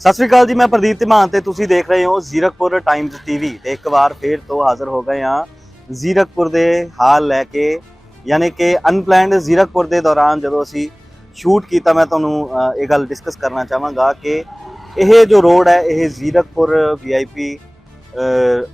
ਸਤਿ ਸ਼੍ਰੀ ਅਕਾਲ ਜੀ, ਮੈਂ ਪ੍ਰਦੀਪ ਧੀਮਾਨ ਤੇ ਤੁਸੀਂ ਦੇਖ ਰਹੇ ਹੋ ਜ਼ੀਰਕਪੁਰ ਟਾਈਮਜ਼ ਟੀਵੀ ਤੇ ਇੱਕ ਵਾਰ ਫੇਰ ਤੋਂ ਹਾਜ਼ਰ ਹੋ ਗਏ ਹਾਂ ਜ਼ੀਰਕਪੁਰ ਦੇ ਹਾਲ ਲੈ ਕੇ, ਯਾਨੀ ਕਿ ਅਨਪਲੈਨਡ ਜ਼ੀਰਕਪੁਰ ਦੇ ਦੌਰਾਨ ਜਦੋਂ ਅਸੀਂ ਸ਼ੂਟ ਕੀਤਾ, ਮੈਂ ਤੁਹਾਨੂੰ ਇਹ ਗੱਲ ਡਿਸਕਸ ਕਰਨਾ ਚਾਹਾਂਗਾ ਕਿ ਇਹ ਜੋ ਰੋਡ ਹੈ, ਇਹ ਜ਼ੀਰਕਪੁਰ ਵੀਆਈਪੀ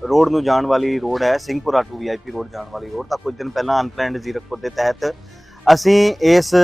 ਰੋਡ ਨੂੰ ਜਾਣ ਵਾਲੀ ਰੋਡ ਹੈ, ਸਿੰਘਪੁਰਾ ਟੂ ਵੀਆਈਪੀ ਰੋਡ ਜਾਣ ਵਾਲੀ ਰੋਡ ਤਾਂ ਕੁਝ ਦਿਨ ਪਹਿਲਾਂ ਅਨਪਲੈਨਡ ਜ਼ੀਰਕਪੁਰ ਦੇ ਤਹਿਤ ਅਸੀਂ ਇਸ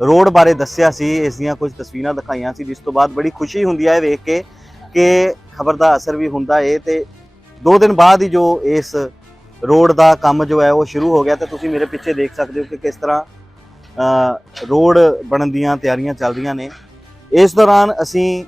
ਰੋਡ ਬਾਰੇ ਦੱਸਿਆ ਸੀ, ਇਸ ਦੀਆਂ ਕੁਝ ਤਸਵੀਰਾਂ ਦਿਖਾਈਆਂ ਸੀ, ਜਿਸ ਤੋਂ ਬਾਅਦ ਬੜੀ ਖੁਸ਼ੀ ਹੁੰਦੀ ਹੈ ਵੇਖ ਕੇ ਕਿ ਖਬਰ ਦਾ ਅਸਰ ਵੀ ਹੁੰਦਾ ਏ ਤੇ ਦੋ ਦਿਨ ਬਾਅਦ ਹੀ ਜੋ ਇਸ ਰੋਡ ਦਾ ਕੰਮ ਜੋ ਹੈ ਉਹ ਸ਼ੁਰੂ ਹੋ ਗਿਆ ਤੇ ਤੁਸੀਂ ਮੇਰੇ ਪਿੱਛੇ ਦੇਖ ਸਕਦੇ ਹੋ ਕਿ ਕਿਸ ਤਰ੍ਹਾਂ ਰੋਡ ਬਣਨ ਦੀਆਂ ਤਿਆਰੀਆਂ ਚੱਲ ਰਹੀਆਂ ਨੇ। ਇਸ ਦੌਰਾਨ ਅਸੀਂ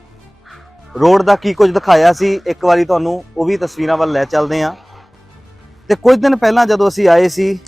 ਰੋਡ ਦਾ ਕੀ ਕੁਝ ਦਿਖਾਇਆ ਸੀ, ਇੱਕ ਵਾਰੀ ਤੁਹਾਨੂੰ ਉਹ ਵੀ ਤਸਵੀਰਾਂ ਵੱਲ ਲੈ ਚੱਲਦੇ ਹਾਂ। ਤੇ ਕੁਝ ਦਿਨ ਪਹਿਲਾਂ ਜਦੋਂ ਅਸੀਂ ਆਏ ਸੀ,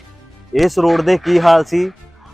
ਇਸ ਰੋਡ ਦੇ ਕੀ ਹਾਲ ਸੀ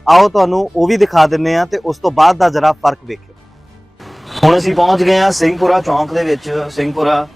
ਆਓ ਤੁਹਾਨੂੰ ਉਹ ਵੀ ਦਿਖਾ ਦਿੰਨੇ ਆ ਤੇ ਉਸ ਤੋਂ ਬਾਅਦ ਦਾ ਜਰਾ ਫ਼ਰਕ ਵੇਖਿਓ। ਹੁਣ ਅਸੀਂ ਪਹੁੰਚ ਗਏ ਆ ਸਿੰਘਪੁਰਾ ਚੌਂਕ ਦੇ ਵਿੱਚ। ਸਿੰਘਪੁਰਾ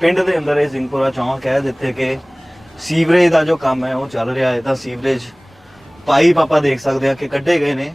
ਪਿੰਡ ਦੇ ਅੰਦਰ ਇਹ ਸਿੰਘਪੁਰਾ ਚੌਂਕ ਹੈ, ਜਿੱਥੇ ਕਿ ਸੀਵਰੇਜ ਦਾ ਜੋ ਕੰਮ ਹੈ ਉਹ ਚੱਲ ਰਿਹਾ ਹੈ। ਤਾਂ ਸੀਵਰੇਜ ਪਾਈਪ ਆਪਾਂ ਦੇਖ ਸਕਦੇ ਆ ਕਿ ਕੱਢੇ ਗਏ ਨੇ।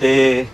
ਤੇ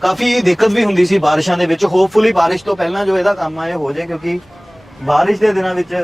ਕਾਫੀ ਦਿੱਕਤ ਵੀ ਹੁੰਦੀ ਸੀ ਬਾਰਿਸ਼ਾਂ ਦੇ ਵਿੱਚ। ਹੋਪਫੁਲੀ ਬਾਰਿਸ਼ ਤੋਂ ਪਹਿਲਾਂ ਜੋ ਇਹਦਾ ਕੰਮ ਆ, ਇਹ ਹੋ ਜਾਏ, ਕਿਉਂਕਿ ਬਾਰਿਸ਼ ਦੇ ਦਿਨਾਂ ਵਿੱਚ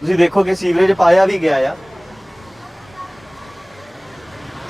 ਤੁਸੀਂ ਦੇਖੋ ਕਿ ਸੀਵਰੇਜ ਪਾਇਆ ਵੀ ਗਿਆ ਆ।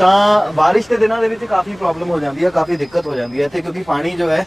ਤਾਂ ਬਾਰਿਸ਼ ਦੇ ਦਿਨਾਂ ਦੇ ਵਿੱਚ ਕਾਫੀ ਪ੍ਰੋਬਲਮ ਹੋ ਜਾਂਦੀ ਹੈ ਕਾਫੀ ਦਿੱਕਤ ਹੋ ਜਾਂਦੀ ਹੈ ਇੱਥੇ, ਕਿਉਂਕਿ ਪਾਣੀ ਜੋ ਹੈ,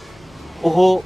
ਉਹ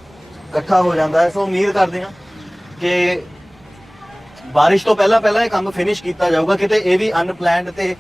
ਇਕੱਠਾ ਹੋ ਜਾਂਦਾ ਹੈ। ਸੋ ਉਮੀਦ ਕਰਦੇ ਹਾਂ ਕਿ ਬਾਰਿਸ਼ ਤੋਂ ਪਹਿਲਾਂ ਪਹਿਲਾਂ ਇਹ ਕੰਮ ਫਿਨਿਸ਼ ਕੀਤਾ ਜਾਊਗਾ। ਕਿਤੇ ਇਹ ਵੀ ਅਨਪਲੈਨਡ ਤੇ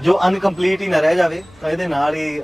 ਜੋ ਅਨਕੰਪਲੀਟ ਹੀ ਨਾ ਰਹਿ ਜਾਵੇ, ਤਾਂ ਇਹਦੇ ਨਾਲ ਹੀ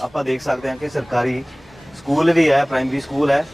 ਆਪਾਂ ਦੇਖ ਸਕਦੇ ਹਾਂ ਕਿ ਸਰਕਾਰੀ ਸਕੂਲ ਵੀ ਹੈ ਪ੍ਰਾਇਮਰੀ ਸਕੂਲ ਹੈ।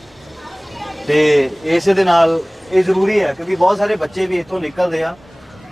ਤੇ ਇਸੇ ਦੇ ਨਾਲ ਇਹ ਜ਼ਰੂਰੀ ਹੈ, ਕਿਉਂਕਿ ਬਹੁਤ ਸਾਰੇ ਬੱਚੇ ਵੀ ਇੱਥੋਂ ਨਿਕਲਦੇ ਆ।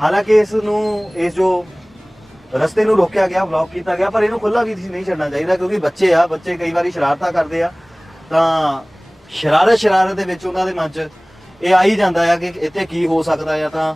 ਹਾਲਾਂਕਿ ਇਸ ਨੂੰ, ਇਸ ਜੋ ਰਸਤੇ ਨੂੰ ਰੋਕਿਆ ਗਿਆ ਬਲੌਕ ਕੀਤਾ ਗਿਆ, ਪਰ ਇਹਨੂੰ ਖੁੱਲਾ ਵੀ ਨਹੀਂ ਛੱਡਣਾ ਚਾਹੀਦਾ ਕਿਉਂਕਿ ਬੱਚੇ ਆ, ਬੱਚੇ ਕਈ ਵਾਰੀ ਸ਼ਰਾਰਤਾਂ ਕਰਦੇ ਆ। ਤਾਂ ਸ਼ਰਾਰਤ ਸ਼ਰਾਰਤ ਦੇ ਵਿੱਚ ਉਹਨਾਂ ਦੇ ਮਨ 'ਚ ਇਹ ਆ ਹੀ ਜਾਂਦਾ ਆ ਕਿ ਇੱਥੇ ਕੀ ਹੋ ਸਕਦਾ ਆ। ਤਾਂ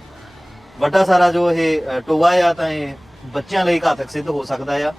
ਵੱਡਾ ਸਾਰਾ ਜੋ ਇਹ ਟੋਆ ਆ, ਤਾਂ ਇਹ ਬੱਚਿਆਂ ਲਈ ਘਾਤਕ ਸਿੱਧ ਹੋ ਸਕਦਾ ਆ।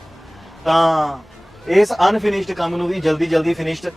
ਤਾਂ ਇਸ ਅਨਫਿਨਿਸ਼ਡ ਕੰਮ ਨੂੰ ਵੀ ਜਲਦੀ ਜਲਦੀ ਫਿਨਿਸ਼ਡ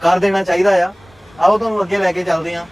ਕਰ ਦੇਣਾ ਚਾਹੀਦਾ ਆ। ਆਓ ਤੁਹਾਨੂੰ ਅੱਗੇ ਲੈ ਕੇ ਚੱਲਦੇ ਹਾਂ।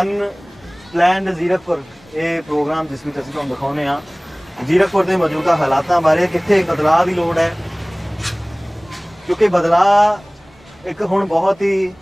ਅਨਪਲੈਨਡ ਜ਼ੀਰਕਪੁਰ। ਇਹ ਪ੍ਰੋਗਰਾਮ ਜਿਸ ਵਿੱਚ ਅਸੀਂ ਤੁਹਾਨੂੰ ਦਿਖਾਉਨੇ ਆ ਜ਼ੀਰਕਪੁਰ ਦੇ ਮੌਜੂਦਾ ਹਾਲਾਤਾਂ ਬਾਰੇ ਕਿੱਥੇ ਬਦਲਾਅ ਦੀ ਲੋੜ ਹੈ। ਕਿਉਂਕਿ ਬਦਲਾਅ ਇੱਕ ਹੁਣ ਬਹੁਤ ਹੀ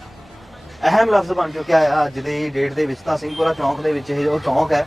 ਅਹਿਮ ਲਫ਼ਜ਼ ਬਣ ਚੁੱਕਿਆ ਹੈ। ਅੱਜ ਦੀ ਡੇਟ ਦੇ ਵਿੱਚ ਤਾਂ ਸਿੰਘਪੁਰਾ ਚੌਂਕ ਦੇ ਵਿੱਚ ਇਹ ਜੋ ਚੌਂਕ ਹੈ,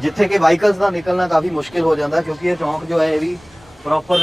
ਜਿੱਥੇ ਕਿ ਵਾਹੀਕਲਸ ਦਾ ਨਿਕਲਣਾ ਕਾਫੀ ਮੁਸ਼ਕਿਲ ਹੋ ਜਾਂਦਾ, ਕਿਉਂਕਿ ਇਹ ਚੌਂਕ ਜੋ ਹੈ ਇਹ ਵੀ ਪ੍ਰੋਪਰ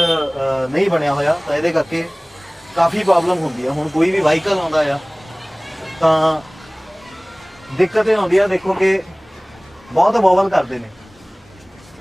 ਨਹੀਂ ਬਣਿਆ ਹੋਇਆ। ਤਾਂ ਇਹਦੇ ਕਰਕੇ ਕਾਫੀ ਪ੍ਰੋਬਲਮ ਹੁੰਦੀ ਹੈ। ਹੁਣ ਕੋਈ ਵੀ ਵਾਹੀਕਲ ਆਉਂਦਾ ਆ, ਤਾਂ ਦਿੱਕਤ ਇਹ ਆਉਂਦੀ ਆ, ਦੇਖੋ ਕਿ ਬਹੁਤ ਵੋਵਲ ਕਰਦੇ ਨੇ।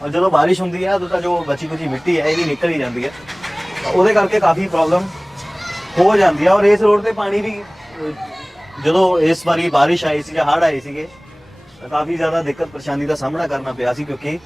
ਔਰ ਜਦੋਂ ਬਾਰਿਸ਼ ਹੁੰਦੀ ਹੈ ਉਦੋਂ ਤਾਂ ਜੋ ਬਚੀ ਕੁਚੀ ਮਿੱਟੀ ਹੈ ਇਹ ਵੀ ਨਿਕਲ ਹੀ ਜਾਂਦੀ ਹੈ ਤਾਂ ਉਹਦੇ ਕਰਕੇ ਕਾਫੀ ਪ੍ਰੋਬਲਮ ਹੋ ਜਾਂਦੀ ਹੈ ਔਰ ਇਸ ਰੋਡ ਤੇ ਪਾਣੀ ਵੀ, ਜਦੋਂ ਇਸ ਵਾਰੀ ਬਾਰਿਸ਼ ਆਈ ਸੀ ਜਾਂ ਹੜ੍ਹ ਆਏ ਸੀਗੇ, ਤਾਂ ਕਾਫੀ ਜ਼ਿਆਦਾ ਦਿੱਕਤ, ਪਰੇਸ਼ਾਨੀ ਦਾ ਸਾਹਮਣਾ ਕਰਨਾ ਪਿਆ ਸੀ, ਕਿਉਂਕਿ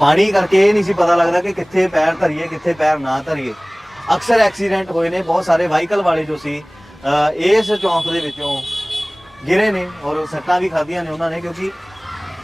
ਪਾਣੀ ਕਰਕੇ ਇਹ ਨਹੀਂ ਸੀ ਪਤਾ ਲੱਗਦਾ ਕਿ ਕਿੱਥੇ ਪੈਰ ਧਰੀਏ, ਕਿੱਥੇ ਪੈਰ ਨਾ ਧਰੀਏ। ਅਕਸਰ ਐਕਸੀਡੈਂਟ ਹੋਏ ਨੇ, ਬਹੁਤ ਸਾਰੇ ਵਾਹੀਕਲ ਵਾਲੇ ਜੋ ਸੀ ਇਸ ਚੌਂਕ ਦੇ ਵਿੱਚੋਂ ਗਿਰੇ ਨੇ, ਔਰ ਸੱਟਾਂ ਵੀ ਖਾਧੀਆਂ ਨੇ ਉਹਨਾਂ ਨੇ, ਕਿਉਂਕਿ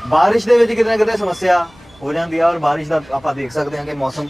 ਬਾਰਿਸ਼ ਦੇ ਵਿੱਚ ਕਿਤੇ ਨਾ ਕਿਤੇ ਸਮੱਸਿਆ ਹੋ ਜਾਂਦੀ ਆ ਔਰ ਬਾਰਿਸ਼ ਦਾ ਆਪਾਂ ਦੇਖ ਸਕਦੇ ਹਾਂ ਕਿ ਮੌਸਮ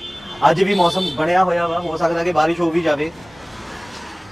ਅੱਜ ਵੀ ਮੌਸਮ ਬਣਿਆ ਹੋਇਆ ਵਾ, ਹੋ ਸਕਦਾ ਕਿ ਬਾਰਿਸ਼ ਹੋ ਵੀ ਜਾਵੇ।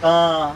ਤਾਂ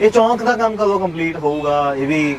ਇਹ ਚੌਂਕ ਦਾ ਕੰਮ ਕਦੋਂ ਕੰਪਲੀਟ ਹੋਊਗਾ, ਇਹ ਵੀ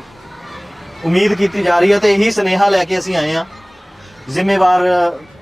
ਉਮੀਦ ਕੀਤੀ ਜਾ ਰਹੀ ਹੈ ਤੇ ਇਹੀ ਸੁਨੇਹਾ ਲੈ ਕੇ ਅਸੀਂ ਆਏ ਆ ਜ਼ਿੰਮੇਵਾਰ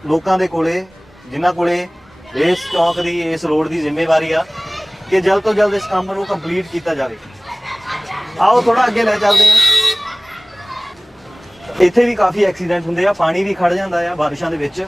ਲੋਕਾਂ ਦੇ ਕੋਲੇ, ਜਿਨ੍ਹਾਂ ਕੋਲੇ ਇਸ ਚੌਂਕ ਦੀ, ਇਸ ਰੋਡ ਦੀ ਜ਼ਿੰਮੇਵਾਰੀ ਆ ਕਿ ਜਲਦ ਤੋਂ ਜਲਦ ਇਸ ਕੰਮ ਨੂੰ ਕੰਪਲੀਟ ਕੀਤਾ ਜਾਵੇ। ਆਓ ਥੋੜਾ ਅੱਗੇ ਲੈ ਚੱਲਦੇ ਹਾਂ। ਇੱਥੇ ਵੀ ਕਾਫੀ ਐਕਸੀਡੈਂਟ ਹੁੰਦੇ ਆ, ਪਾਣੀ ਵੀ ਖੜ ਜਾਂਦਾ ਆ ਬਾਰਿਸ਼ਾਂ ਦੇ ਵਿੱਚ।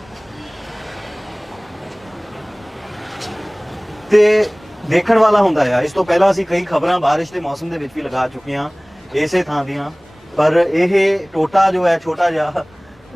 ਤੇ ਦੇਖਣ ਵਾਲਾ ਹੁੰਦਾ ਆ, ਇਸ ਤੋਂ ਪਹਿਲਾਂ ਅਸੀਂ ਕਈ ਖਬਰਾਂ ਬਾਰਿਸ਼ ਦੇ ਮੌਸਮ ਦੇ ਵਿੱਚ ਵੀ ਲਗਾ ਚੁੱਕੇ ਹਾਂ, ਇਸੇ ਥਾਂ ਦੀਆਂ। ਪਰ ਇਹ ਟੋਟਾ ਜੋ ਹੈ, ਛੋਟਾ ਜਿਹਾ,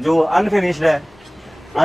ਜੋ ਅਨਫਿਨਿਸ਼ਡ ਹੈ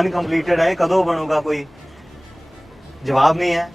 ਅਨਕੰਪਲੀਟਡ ਹੈ ਕਦੋਂ ਬਣੂਗਾ ਕੋਈ ਜਵਾਬ ਨਹੀਂ ਹੈ।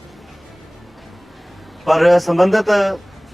ਪਰ ਸੰਬੰਧਿਤ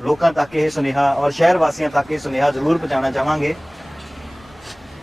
ਲੋਕਾਂ ਤੱਕ ਇਹ ਸੁਨੇਹਾ ਔਰ ਸ਼ਹਿਰ ਵਾਸੀਆਂ ਤੱਕ ਇਹ ਸੁਨੇਹਾ ਜ਼ਰੂਰ ਪਹੁੰਚਾਉਣਾ ਚਾਹਾਂਗੇ।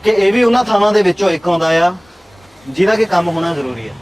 ਕਿ ਇਹ ਵੀ ਉਹਨਾਂ ਥਾਵਾਂ ਦੇ ਵਿੱਚੋਂ ਇੱਕ ਆਉਂਦਾ ਆ ਜਿਹਦਾ ਕਿ ਕੰਮ ਹੋਣਾ ਜ਼ਰੂਰੀ ਹੈ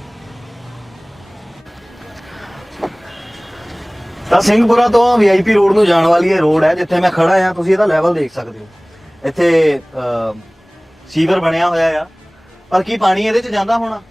ਤਾਂ ਸਿੰਘਪੁਰਾ ਤੋਂ ਵੀਆਈਪੀ ਰੋਡ ਨੂੰ ਜਾਣ ਵਾਲੀ ਇਹ ਰੋਡ ਹੈ ਜਿੱਥੇ ਮੈਂ ਖੜਾ ਆ ਤੁਸੀਂ ਇਹਦਾ ਲੈਵਲ ਦੇਖ ਸਕਦੇ ਹੋ। ਇੱਥੇ ਅਹ, ਸੀਵਰ ਬਣਿਆ ਹੋਇਆ ਆ। ਪਰ ਕੀ ਪਾਣੀ ਇਹਦੇ ਚ ਜਾਂਦਾ ਹੋਣਾ?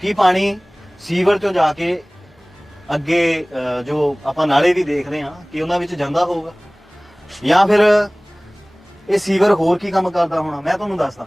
ਕੀ ਪਾਣੀ ਸੀਵਰ ਚੋਂ ਜਾ ਕੇ ਅੱਗੇ ਅਹ, ਜੋ ਆਪਾਂ ਨਾਲੇ ਵੀ ਦੇਖਦੇ ਹਾਂ ਕਿ ਉਹਨਾਂ ਵਿੱਚ ਜਾਂਦਾ ਹੋਊਗਾ? ਜਾਂ ਫਿਰ ਇਹ ਸੀਵਰ ਹੋਰ ਕੀ ਕੰਮ ਕਰਦਾ ਹੋਣਾ? ਮੈਂ ਤੁਹਾਨੂੰ ਦੱਸਦਾ।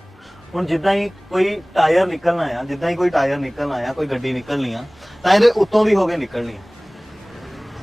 ਹੁਣ ਜਿੱਦਾਂ ਹੀ ਕੋਈ ਟਾਇਰ ਨਿਕਲਣਾ ਆ ਜਿੱਦਾਂ ਹੀ ਕੋਈ ਟਾਇਰ ਨਿਕਲਣਾ ਆ ਕੋਈ ਗੱਡੀ ਨਿਕਲਣੀ ਆ, ਤਾਂ ਇਹਦੇ ਉੱਤੋਂ ਦੀ ਹੋ ਕੇ ਨਿਕਲਣੀ ਆ।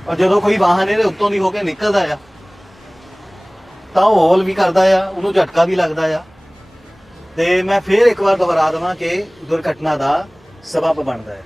ਔਰ ਜਦੋਂ ਕੋਈ ਵਾਹਨ ਇਹਦੇ ਉੱਤੋਂ ਦੀ ਹੋ ਕੇ ਨਿਕਲਦਾ ਆ, ਤਾਂ ਉਹ ਹੋਲ ਵੀ ਕਰਦਾ ਆ, ਉਹਨੂੰ ਝਟਕਾ ਵੀ ਲੱਗਦਾ ਆ। ਤੇ ਮੈਂ ਫੇਰ ਇੱਕ ਵਾਰ ਦੁਹਰਾ ਦਵਾਂ ਕਿ ਦੁਰਘਟਨਾ ਦਾ ਸਬਬ ਬਣਦਾ ਹੈ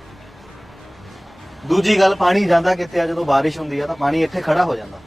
ਦੂਜੀ ਗੱਲ, ਪਾਣੀ ਜਾਂਦਾ ਕਿੱਥੇ ਆ? ਜਦੋਂ ਬਾਰਿਸ਼ ਹੁੰਦੀ ਆ ਤਾਂ ਪਾਣੀ ਇੱਥੇ ਖੜਾ ਹੋ ਜਾਂਦਾ।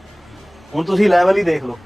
ਹੁਣ ਤੁਸੀਂ ਲੈਵਲ ਹੀ ਦੇਖ ਲਓ।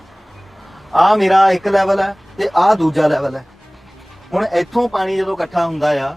ਆ ਮੇਰਾ ਇੱਕ ਲੈਵਲ ਹੈ ਤੇ ਆ ਦੂਜਾ ਲੈਵਲ ਹੈ। ਹੁਣ ਇੱਥੋਂ ਪਾਣੀ ਜਦੋਂ ਇਕੱਠਾ ਹੁੰਦਾ ਆ,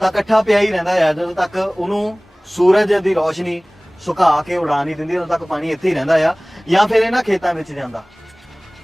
ਤਾਂ ਇਕੱਠਾ ਪਿਆ ਹੀ ਰਹਿੰਦਾ ਆ, ਜਦੋਂ ਤੱਕ ਉਹਨੂੰ ਸੂਰਜ ਦੀ ਰੋਸ਼ਨੀ ਸੁਕਾ ਕੇ ਉਡਾ ਨਹੀਂ ਦਿੰਦੀ, ਉਦੋਂ ਤੱਕ ਪਾਣੀ ਇੱਥੇ ਹੀ ਰਹਿੰਦਾ ਆ, ਜਾਂ ਫਿਰ ਇਹਨਾਂ ਖੇਤਾਂ ਵਿੱਚ ਜਾਂਦਾ।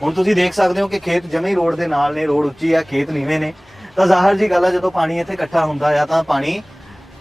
ਹੁਣ ਤੁਸੀਂ ਦੇਖ ਸਕਦੇ ਹੋ ਕਿ ਖੇਤ ਜਮੇ ਹੀ ਰੋਡ ਦੇ ਨਾਲ ਨੇ, ਰੋਡ ਉੱਚੀ ਆ, ਖੇਤ ਨੀਵੇਂ ਨੇ। ਤਾਂ ਜ਼ਾਹਰ ਜੀ ਗੱਲ ਆ, ਜਦੋਂ ਪਾਣੀ ਇੱਥੇ ਇਕੱਠਾ ਹੁੰਦਾ ਆ, ਤਾਂ ਪਾਣੀ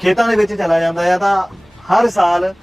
ਖੇਤਾਂ ਦੇ ਵਿੱਚ ਚਲਾ ਜਾਂਦਾ ਆ, ਤਾਂ ਹਰ ਸਾਲ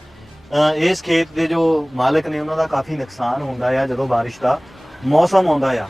ਇਸ ਖੇਤ ਦੇ ਜੋ ਮਾਲਕ ਨੇ ਉਹਨਾਂ ਦਾ ਕਾਫੀ ਨੁਕਸਾਨ ਹੁੰਦਾ ਆ, ਜਦੋਂ ਬਾਰਿਸ਼ ਦਾ ਮੌਸਮ ਆਉਂਦਾ ਆ।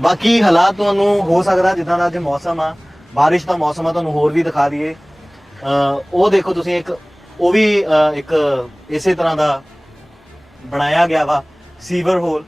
ਬਾਕੀ ਹਾਲਾਤ ਤੁਹਾਨੂੰ ਹੋ ਸਕਦਾ ਜਿੱਦਾਂ ਦਾ ਅੱਜ ਮੌਸਮ ਆ। ਬਾਰਿਸ਼ ਦਾ ਮੌਸਮ ਆ, ਤੁਹਾਨੂੰ ਹੋਰ ਵੀ ਦਿਖਾ ਦਈਏ। ਉਹ ਦੇਖੋ ਤੁਸੀਂ ਇੱਕ, ਉਹ ਵੀ ਇੱਕ ਇਸੇ ਤਰ੍ਹਾਂ ਦਾ ਬਣਾਇਆ ਗਿਆ ਵਾ, ਸੀਵਰ ਹੋਲ।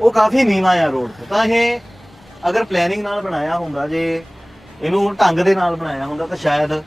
ਉਹ ਕਾਫੀ ਨੀਵਾਂ ਆ ਰੋਡ ਤੇ। ਤਾਂ ਇਹ ਅਗਰ ਪਲੈਨਿੰਗ ਨਾਲ ਬਣਾਇਆ ਹੁੰਦਾ, ਜੇ ਇਹਨੂੰ ਢੰਗ ਦੇ ਨਾਲ ਬਣਾਇਆ ਹੁੰਦਾ, ਤਾਂ ਸ਼ਾਇਦ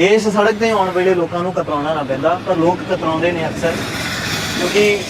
ਇਸ ਸੜਕ ਤੇ ਆਉਣ ਵੇਲੇ ਲੋਕਾਂ ਨੂੰ ਕਤਰਾਉਣਾ ਨਾ ਪੈਂਦਾ, ਪਰ ਲੋਕ ਕਤਰਾਉਂਦੇ ਨੇ ਅਕਸਰ। ਕਿਉਂਕਿ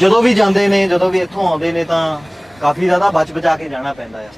ਜਦੋਂ ਵੀ ਜਾਂਦੇ ਨੇ, ਜਦੋਂ ਵੀ ਇੱਥੋਂ ਆਉਂਦੇ ਨੇ ਤਾਂ ਕਾਫੀ ਜ਼ਿਆਦਾ ਬਚ ਬਚਾ ਕੇ ਜਾਣਾ ਪੈਂਦਾ ਆ।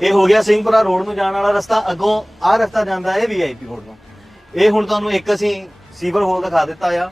ਇਹ ਹੋ ਗਿਆ ਸਿੰਘਪੁਰਾ ਰੋਡ ਨੂੰ ਜਾਣ ਵਾਲਾ ਰਸਤਾ। ਅੱਗੋਂ ਆਹ ਰਸਤਾ ਜਾਂਦਾ ਹੈ ਵੀਆਈਪੀ ਰੋਡ ਨੂੰ। ਇਹ ਹੁਣ ਤੁਹਾਨੂੰ ਇੱਕ ਅਸੀਂ ਸੀਵਰ ਹੋਲ ਦਿਖਾ ਦਿੱਤਾ ਆ।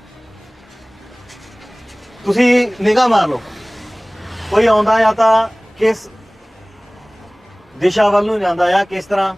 ਤੁਸੀਂ ਨਿਗਾਹ ਮਾਰ ਲਓ। ਕੋਈ ਆਉਂਦਾ ਆ ਤਾਂ ਕਿਸ ਦਿਸ਼ਾ ਵੱਲ ਨੂੰ ਜਾਂਦਾ ਆ, ਕਿਸ ਤਰ੍ਹਾਂ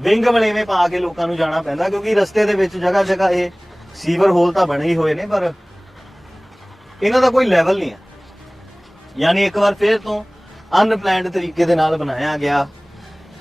ਵਿੰਗ ਮਲੇਵੇਂ ਪਾ ਕੇ ਲੋਕਾਂ ਨੂੰ ਜਾਣਾ ਪੈਂਦਾ, ਕਿਉਂਕਿ ਰਸਤੇ ਦੇ ਵਿੱਚ ਜਗ੍ਹਾ ਜਗ੍ਹਾ ਇਹ ਸੀਵਰ ਹੋਲ ਤਾਂ ਬਣੇ ਹੀ ਹੋਏ ਨੇ, ਪਰ ਇਹਨਾਂ ਦਾ ਕੋਈ ਲੈਵਲ ਨਹੀਂ ਹੈ ਯਾਨੀ ਇੱਕ ਵਾਰ ਫੇਰ ਤੋਂ ਅਨਪਲੈਨਡ ਤਰੀਕੇ ਦੇ ਨਾਲ ਬਣਾਇਆ ਗਿਆ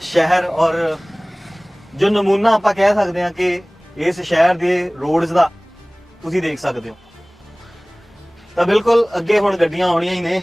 ਸ਼ਹਿਰ ਔਰ ਜੋ ਨਮੂਨਾ ਆਪਾਂ ਕਹਿ ਸਕਦੇ ਹਾਂ ਕਿ ਇਸ ਸ਼ਹਿਰ ਦੇ ਰੋਡਸ ਦਾ ਤੁਸੀਂ ਦੇਖ ਸਕਦੇ ਹੋ। ਤਾਂ ਬਿਲਕੁਲ ਅੱਗੇ ਹੁਣ ਗੱਡੀਆਂ ਆਉਣੀਆਂ ਹੀ ਨੇ।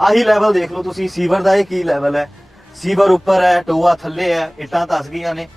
ਆਹੀ ਲੈਵਲ ਦੇਖ ਲਓ ਤੁਸੀਂ, ਸੀਵਰ ਦਾ ਇਹ ਕੀ ਲੈਵਲ ਹੈ? ਸੀਵਰ ਉੱਪਰ ਹੈ, ਟੋਆ ਥੱਲੇ ਹੈ, ਇੱਟਾਂ ਧਸ ਗਈਆਂ ਨੇ।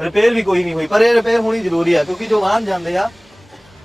ਰਿਪੇਅਰ ਵੀ ਕੋਈ ਨਹੀਂ ਹੋਈ, ਪਰ ਇਹ ਰਿਪੇਅਰ ਹੋਣੀ ਜ਼ਰੂਰੀ ਹੈ ਕਿਉਂਕਿ ਜੋ ਵਾਹਨ ਜਾਂਦੇ ਆ,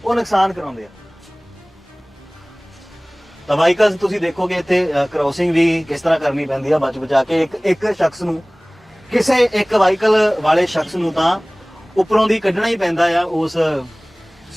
ਉਹ ਨੁਕਸਾਨ ਕਰਾਉਂਦੇ ਆ। ਤਾਂ ਵਾਹੀਕਲਸ ਤੁਸੀਂ ਦੇਖੋਗੇ ਇੱਥੇ ਕ੍ਰੋਸਿੰਗ ਵੀ ਕਿਸ ਤਰ੍ਹਾਂ ਕਰਨੀ ਪੈਂਦੀ ਆ ਬਚ ਬਚਾ ਕੇ। ਇੱਕ ਇੱਕ ਸ਼ਖਸ ਨੂੰ, ਕਿਸੇ ਇੱਕ ਵਾਹੀਕਲ ਵਾਲੇ ਸ਼ਖਸ ਨੂੰ ਤਾਂ ਉੱਪਰੋਂ ਦੀ ਕੱਢਣਾ ਹੀ ਪੈਂਦਾ ਆ, ਉਸ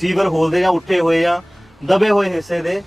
ਸੀਵਰ ਹੋਲ ਦੇ ਜਾਂ ਉੱਠੇ ਹੋਏ ਆ ਦਬੇ ਹੋਏ ਹਿੱਸੇ ਦੇ,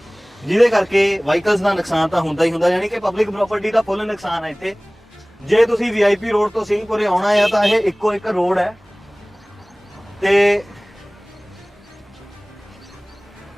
ਜਿਹਦੇ ਕਰਕੇ ਵਾਹੀਕਲਸ ਦਾ ਨੁਕਸਾਨ ਤਾਂ ਹੁੰਦਾ ਹੀ ਹੁੰਦਾ, ਯਾਨੀ ਕਿ ਪਬਲਿਕ ਪ੍ਰਾਪਰਟੀ ਦਾ ਫੁੱਲ ਨੁਕਸਾਨ ਹੈ ਇੱਥੇ। ਜੇ ਤੁਸੀਂ ਵੀਆਈਪੀ ਰੋਡ ਤੋਂ ਸਿੰਘਪੁਰੇ ਆਉਣਾ ਆ, ਤਾਂ ਇਹ ਇੱਕੋ ਇੱਕ ਰੋਡ ਹੈ। ਤੇ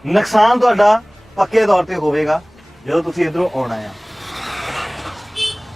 ਨੁਕਸਾਨ ਤੁਹਾਡਾ ਪੱਕੇ ਤੌਰ ਤੇ ਹੋਵੇਗਾ ਜਦੋਂ ਤੁਸੀਂ ਇਧਰੋਂ ਆਉਣਾ ਆ।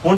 ਹੁਣ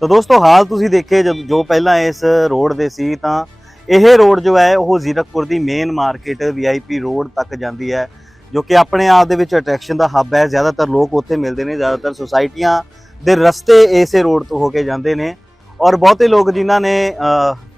ਤਾਂ ਦੋਸਤੋ, ਹਾਲ ਤੁਸੀਂ ਦੇਖੇ ਜਦ- ਜੋ ਪਹਿਲਾਂ ਇਸ ਰੋਡ ਦੇ ਸੀ, ਤਾਂ ਇਹ ਰੋਡ ਜੋ ਹੈ, ਉਹ ਜ਼ੀਰਕਪੁਰ ਦੀ ਮੇਨ ਮਾਰਕੀਟ ਵੀਆਈਪੀ ਰੋਡ ਤੱਕ ਜਾਂਦੀ ਹੈ, ਜੋ ਕਿ ਆਪਣੇ ਆਪ ਦੇ ਵਿੱਚ ਅਟਰੈਕਸ਼ਨ ਦਾ ਹੱਬ ਹੈ। ਜ਼ਿਆਦਾਤਰ ਲੋਕ ਉੱਥੇ ਮਿਲਦੇ ਨੇ, ਜ਼ਿਆਦਾਤਰ ਸੁਸਾਇਟੀਆਂ ਦੇ ਰਸਤੇ ਇਸੇ ਰੋਡ ਤੋਂ ਹੋ ਕੇ ਜਾਂਦੇ ਨੇ। ਔਰ ਬਹੁਤੇ ਲੋਕ ਜਿਨ੍ਹਾਂ ਨੇ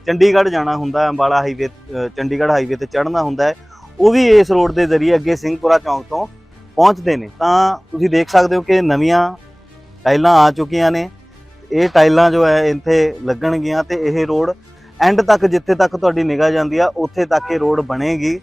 ਚੰਡੀਗੜ੍ਹ ਜਾਣਾ ਹੁੰਦਾ, ਅੰਬਾਲਾ ਹਾਈਵੇ ਚੰਡੀਗੜ੍ਹ ਹਾਈਵੇ ਤੇ ਚੜ੍ਹਨਾ ਹੁੰਦਾ ਹੈ, ਉਹ ਵੀ ਇਸ ਰੋਡ ਦੇ ਜ਼ਰੀਏ ਅੱਗੇ ਸਿੰਘਪੁਰਾ ਚੌਂਕ ਤੋਂ ਪਹੁੰਚਦੇ ਨੇ ਤਾਂ ਤੁਸੀਂ ਦੇਖ ਸਕਦੇ ਹੋ ਕਿ ਨਵੀਆਂ ਟਾਈਲਾਂ ਆ ਚੁੱਕੀਆਂ ਨੇ। ਇਹ ਟਾਈਲਾਂ ਜੋ ਹੈ ਇੱਥੇ ਲੱਗਣਗੀਆਂ ਤੇ ਇਹ ਰੋਡ ਐਂਡ ਤੱਕ ਜਿੱਥੇ ਤੱਕ ਤੁਹਾਡੀ ਨਿਗਾਹ ਜਾਂਦੀ ਆ ਉੱਥੇ ਤੱਕ ਇਹ ਰੋਡ ਬਣੇਗੀ।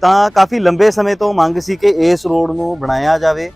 ਤਾਂ ਕਾਫੀ ਲੰਬੇ ਸਮੇਂ ਤੋਂ ਮੰਗ ਸੀ ਕਿ ਇਸ ਰੋਡ ਨੂੰ ਬਣਾਇਆ ਜਾਵੇ।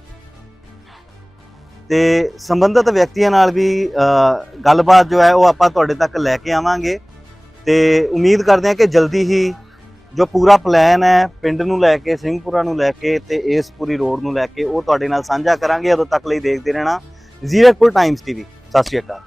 ਤੇ ਸੰਬੰਧਿਤ ਵਿਅਕਤੀਆਂ ਨਾਲ ਵੀ ਅ, ਗੱਲਬਾਤ ਜੋ ਹੈ ਉਹ ਆਪਾਂ ਤੁਹਾਡੇ ਤੱਕ ਲੈ ਕੇ ਆਵਾਂਗੇ। ਤੇ ਉਮੀਦ ਕਰਦੇ ਹਾਂ ਕਿ ਜਲਦੀ ਹੀ ਜੋ ਪੂਰਾ ਪਲਾਨ ਹੈ ਪਿੰਡ ਨੂੰ ਲੈ ਕੇ, ਸਿੰਘਪੁਰਾ ਨੂੰ ਲੈ ਕੇ ਤੇ ਇਸ ਪੂਰੀ ਰੋਡ ਨੂੰ ਲੈ ਕੇ ਉਹ ਤੁਹਾਡੇ ਨਾਲ ਸਾਂਝਾ ਕਰਾਂਗੇ, ਉਦੋਂ ਤੱਕ ਲਈ ਦੇਖਦੇ ਰਹਿਣਾ। ਜ਼ੀਰਕਪੁਰ ਟਾਈਮਸ ਟੀਵੀ ਸਤਿ ਸ਼੍ਰੀ ਅਕਾਲ।